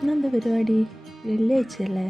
ഇന്നെന്താ പരിപാടി? വെള്ളിയാഴ്ചയല്ലേ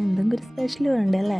എന്തെങ്കിലും ഒരു സ്പെഷ്യൽ വേണ്ടേ അല്ലേ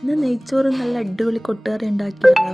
ഇന്ന് നെയ്ച്ചോറ് നല്ല അടിപൊളി കൊട്ടുകറി ഉണ്ടാക്കിയല്ലോ.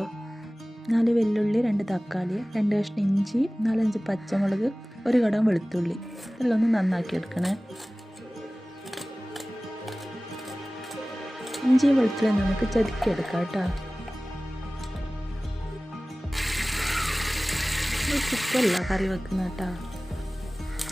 നാല് വെല്ലുള്ളി രണ്ട് തക്കാളി രണ്ട് കഷ്ണം ഇഞ്ചി നാലഞ്ച് പച്ചമുളക് ഒരു കടം വെളുത്തുള്ളി. ഇതെല്ലാം ഒന്ന് നന്നാക്കി എടുക്കണേ. ഇഞ്ചി വെളുത്തുള്ളി നമുക്ക് ചതുക്കിയെടുക്കാം കേട്ടോ. കുക്കറില്ല കറി വെക്കുന്ന കേട്ടോ.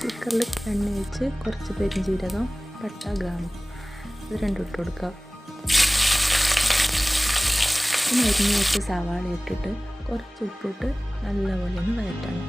കുക്കറിൽ എണ്ണ ഒഴിച്ച് കുറച്ച് പെരിഞ്ജീരകം പട്ട ഗ്രാമ്പ് ഇത് രണ്ടും ഇട്ട് കൊടുക്കുക. പിന്നെ അരിഞ്ഞ് വെച്ച് സവാള ഇട്ടിട്ട് കുറച്ച് ഉപ്പിട്ട് നല്ലപോലെ ഒന്ന് വഴറ്റണം.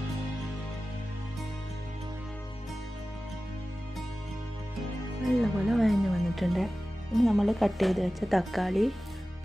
നല്ലപോലെ വഴഞ്ഞ് വന്നിട്ടുണ്ട്. ഇനി നമ്മൾ കട്ട് ചെയ്ത് വെച്ച തക്കാളി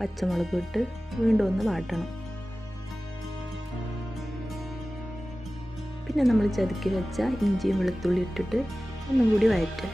പച്ചമുളക് ഇട്ട് വീണ്ടും ഒന്ന് വാട്ടണം. പിന്നെ നമ്മൾ ചതുക്കി വെച്ച ഇഞ്ചിയും വെളുത്തുള്ളി ഇട്ടിട്ട് ഒന്നും കൂടി വഴറ്റുക.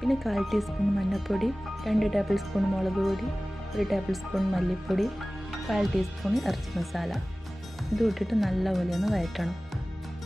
പിന്നെ കാൽ ടീസ്പൂൺ മഞ്ഞൾപ്പൊടി രണ്ട് ടേബിൾ സ്പൂൺ മുളക് പൊടി ഒരു ടേബിൾ സ്പൂൺ മല്ലിപ്പൊടി കാൽ ടീസ്പൂൺ ഇറച്ചി മസാല. ഇത് ഇട്ടിട്ട് നല്ലപോലെ ഒന്ന് വഴറ്റണം.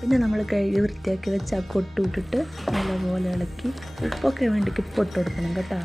പിന്നെ നമ്മൾ കഴുകി വൃത്തിയാക്കി വെച്ച് ആ കൊട്ട് ഇട്ടിട്ട് നല്ലപോലെ ഇളക്കി ഉപ്പൊക്കെ വേണ്ടിക്ക് പൊട്ട് കൊടുക്കണം കേട്ടോ.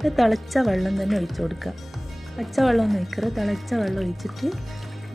ഇത് തിളച്ച വെള്ളം തന്നെ ഒഴിച്ചു കൊടുക്കുക. പച്ച വെള്ളം ഒഴിക്കരുത്. തിളച്ച വെള്ളം ഒഴിച്ചിട്ട്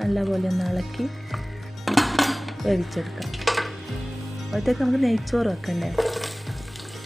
നല്ലപോലെ ഒന്ന് ഇളക്കി വേവിച്ചെടുക്കാം. അപ്പോഴത്തേക്ക് നമുക്ക് നെയ്ച്ചോറ് വെക്കണ്ടേ?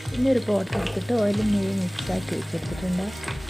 പിന്നെ ഒരു പോട്ട് എടുത്തിട്ട് ഓയിലും നെയ്യ് മിക്സാക്കി വെച്ചെടുത്തിട്ടുണ്ട്.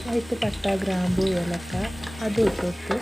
അതിൽ പട്ട ഗ്രാമ്പു ഏലക്ക അത് ഇട്ടിട്ട്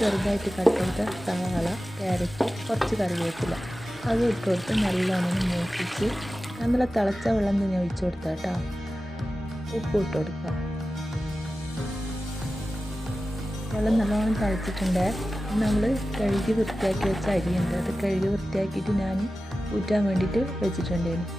ചെറുതായിട്ട് കട്ട് ചെയ്ത സവാള ക്യാരറ്റ് കുറച്ച് കറിവേപ്പില. അത് ഇട്ട് കൊടുത്ത് നല്ലോണം മൂപ്പിച്ച് നല്ല തിളച്ച വെള്ളം തന്നെ ഒഴിച്ചു കൊടുത്താട്ടോ ഉപ്പ് ഇട്ട് വെള്ളം നല്ലോണം തിളച്ചിട്ടുണ്ട് നമ്മൾ കഴുകി വൃത്തിയാക്കി വെച്ച അരിയുണ്ട്. അത് കഴുകി വൃത്തിയാക്കിയിട്ട് ഞാൻ ഊറ്റാൻ വേണ്ടിയിട്ട് വെച്ചിട്ടുണ്ടായിരുന്നു.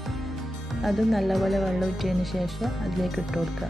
അതും നല്ലപോലെ വെള്ളം ഊറ്റിയതിന് ശേഷം അതിലേക്ക് ഇട്ട് കൊടുക്കുക.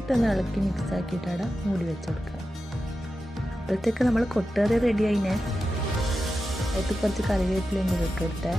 ഇട്ടൊന്ന് ഇളക്കി മിക്സ് ആക്കിയിട്ട് അവിടെ മൂടി വെച്ച് കൊടുക്കുക. അപ്പോഴത്തേക്ക് നമ്മൾ കൊട്ടേറി റെഡി ആയിനെ. അതിൽ കുറച്ച് കറിവേപ്പിലയും കൂടി ഇട്ട് കൊടുത്തേ.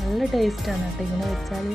നല്ല ടേസ്റ്റാണ് കേട്ടോ. ഇങ്ങനെ വെച്ചാൽ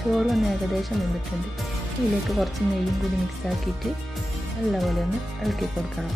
ചോറ് വന്ന് ഏകദേശം വെന്തിട്ടുണ്ട്. ഇതിലേക്ക് കുറച്ച് നെയ്യും കൂടി മിക്സ് ആക്കിയിട്ട് നല്ലപോലെ ഒന്ന് ഇളക്കി കൊടുക്കണം.